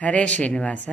ಹರೇ ಶ್ರೀನಿವಾಸ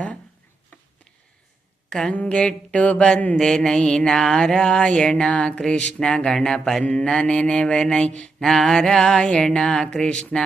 ಕಂಗೆಟ್ಟು ಬಂದೆನೈ ನಾರಾಯಣ ಕೃಷ್ಣ ಗಣಪನ್ನ ನೆನೆವೆನೈ ನಾರಾಯಣ ಕೃಷ್ಣ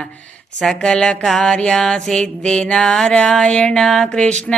ಸಕಲ ಕಾರ್ಯ ಸಿದ್ಧಿ ನಾರಾಯಣ ಕೃಷ್ಣ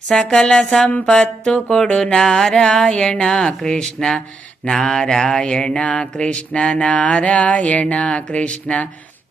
ಸಕಲ ಸಂಪತ್ತು ಕೊಡು ನಾರಾಯಣ ಕೃಷ್ಣ ನಾರಾಯಣ ಕೃಷ್ಣ ನಾರಾಯಣ ಕೃಷ್ಣ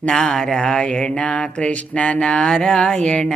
ನಾರಾಯಣ, ಕೃಷ್ಣ ನಾರಾಯಣ.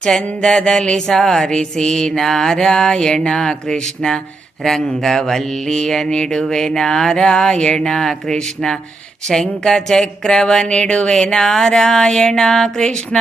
ಚಂದದಲ್ಲಿ ಸಾರಿಸಿ, ನಾರಾಯಣ, ಕೃಷ್ಣ ರಂಗವಲ್ಲಿಯ ನಿಡುವೆ, ನಾರಾಯಣ, ಕೃಷ್ಣ ಶಂಖಚಕ್ರವ ನಿಡುವೆ, ನಾರಾಯಣ, ಕೃಷ್ಣ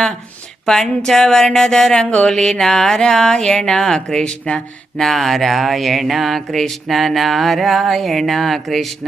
ಪಂಚವರ್ಣದ ರಂಗೋಲಿ, ನಾರಾಯಣ, ಕೃಷ್ಣ ನಾರಾಯಣ ಕೃಷ್ಣ ನಾರಾಯಣ, ಕೃಷ್ಣ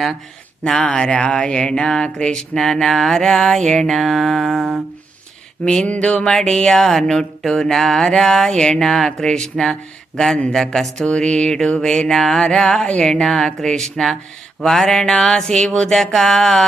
ನಾರಾಯಣ, ಕೃಷ್ಣ ನಾರಾಯಣ. ಮಿಂದು ಮಡಿಯ ನುಟ್ಟು ನಾರಾಯಣ, ಕೃಷ್ಣ ಗಂಧ ಕಸ್ತೂರಿಡುವೆ ನಾರಾಯಣ, ಕೃಷ್ಣ ವಾರಣಾಸಿ ಉದಕ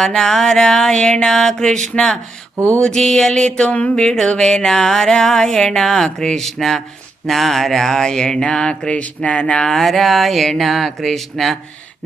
ನಾರಾಯಣ, ಕೃಷ್ಣ ಹೂಜಿಯಲ್ಲಿ ತುಂಬಿಡುವೆ ನಾರಾಯಣ, ಕೃಷ್ಣ ನಾರಾಯಣ ಕೃಷ್ಣ ನಾರಾಯಣ, ಕೃಷ್ಣ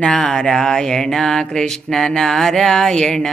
ನಾರಾಯಣ, ಕೃಷ್ಣ ನಾರಾಯಣ.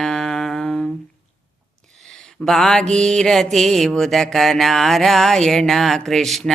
ಭಾಗೀರಥಿ, ಉದಕ ನಾರಾಯಣ, ಕೃಷ್ಣ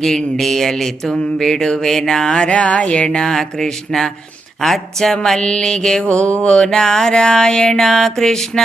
ಗಿಂಡಿಯಲ್ಲಿ ತುಂಬಿಡುವೆ ನಾರಾಯಣ, ಕೃಷ್ಣ ಅಚ್ಚ ಮಲ್ಲಿಗೆ ಹೂವು ನಾರಾಯಣ, ಕೃಷ್ಣ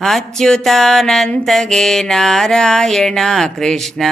ಅಚ್ಯುತಾನಂತಗೆ ನಾರಾಯಣ, ಕೃಷ್ಣ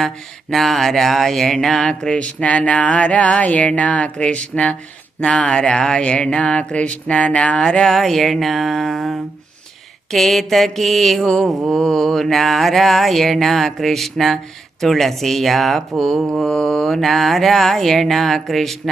ನಾರಾಯಣ ಕೃಷ್ಣ ನಾರಾಯಣ, ಕೃಷ್ಣ ನಾರಾಯಣ, ಕೃಷ್ಣ ನಾರಾಯಣ. ಕೇತಕಿ ಹೂವು ನಾರಾಯಣ, ಕೃಷ್ಣ ತುಳಸಿಯ ಪೂವು. ನಾರಾಯಣ, ಕೃಷ್ಣ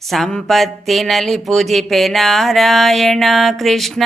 ಸಂಪತ್ತಿನಲ್ಲಿ ಪೂಜಿಪೆ ನಾರಾಯಣ, ಕೃಷ್ಣ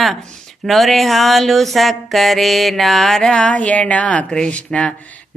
ನೊರೆ ಹಾಲು ಸಕ್ಕರೆ ನಾರಾಯಣ ಕೃಷ್ಣ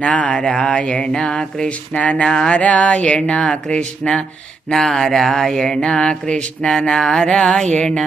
ನಾರಾಯಣ ಕೃಷ್ಣ ನಾರಾಯಣ ಕೃಷ್ಣ ನಾರಾಯಣ ಕೃಷ್ಣ ನಾರಾಯಣ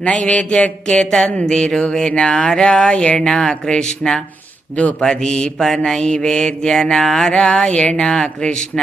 ನೈವೇದ್ಯಕ್ಕೆ ತಂದಿರುವೆ ನಾರಾಯಣ ಕೃಷ್ಣ ಧೂಪದೀಪ ನೈವೇದ್ಯ ನಾರಾಯಣ ಕೃಷ್ಣ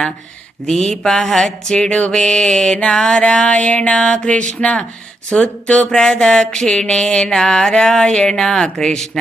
ದೀಪ ಹಚ್ಚಿಡುವೆ ನಾರಾಯಣ ಕೃಷ್ಣ, ಸುತ್ತು ಪ್ರದಕ್ಷಿಣೆ ನಾರಾಯಣ ಕೃಷ್ಣ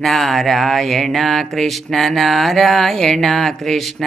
ನಾರಾಯಣ ಕೃಷ್ಣ ನಾರಾಯಣ ಕೃಷ್ಣ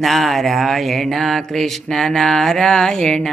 ನಾರಾಯಣ ಕೃಷ್ಣ, ನಾರಾಯಣ.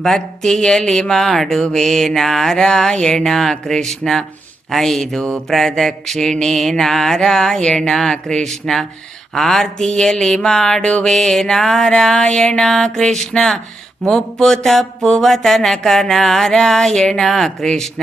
ಭಕ್ತಿಯಲ್ಲಿ ಮಾಡುವೆ ನಾರಾಯಣ ಕೃಷ್ಣ ಐದು ಪ್ರದಕ್ಷಿಣೆ ನಾರಾಯಣ ಕೃಷ್ಣ, ಆರ್ತಿಯಲ್ಲಿ ಮಾಡುವೆ ನಾರಾಯಣ ಕೃಷ್ಣ, ಮುಪ್ಪು ತಪ್ಪುವ ತನಕ ನಾರಾಯಣ ಕೃಷ್ಣ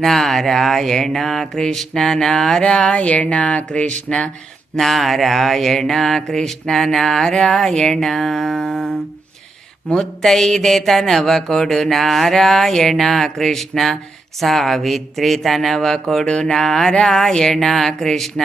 ನಾರಾಯಣ ಕೃಷ್ಣ ನಾರಾಯಣ ಕೃಷ್ಣ ನಾರಾಯಣ ಕೃಷ್ಣ, ನಾರಾಯಣ. ಮುತ್ತೈದೆ ತನವ ಕೊಡು ನಾರಾಯಣ ಕೃಷ್ಣ ಸಾವಿತ್ರಿ ತನವ ಕೊಡು ನಾರಾಯಣ ಕೃಷ್ಣ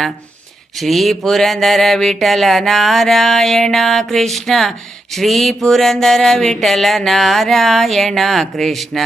ಶ್ರೀ ಪುರಂದರ ವಿಠಲ ನಾರಾಯಣ ಕೃಷ್ಣ ಶ್ರೀ ಪುರಂದರ ವಿಠಲ ನಾರಾಯಣ ಕೃಷ್ಣ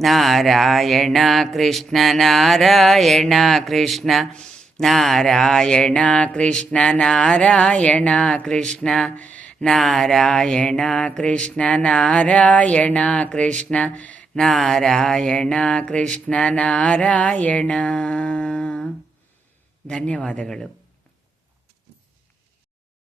ನಾರಾಯಣ ಕೃಷ್ಣ ನಾರಾಯಣ ಕೃಷ್ಣ ನಾರಾಯಣ ಕೃಷ್ಣ ನಾರಾಯಣ ಕೃಷ್ಣ ನಾರಾಯಣ ಕೃಷ್ಣ ನಾರಾಯಣ ಕೃಷ್ಣ ನಾರಾಯಣ ಕೃಷ್ಣ ನಾರಾಯಣ. ಧನ್ಯವಾದಗಳು.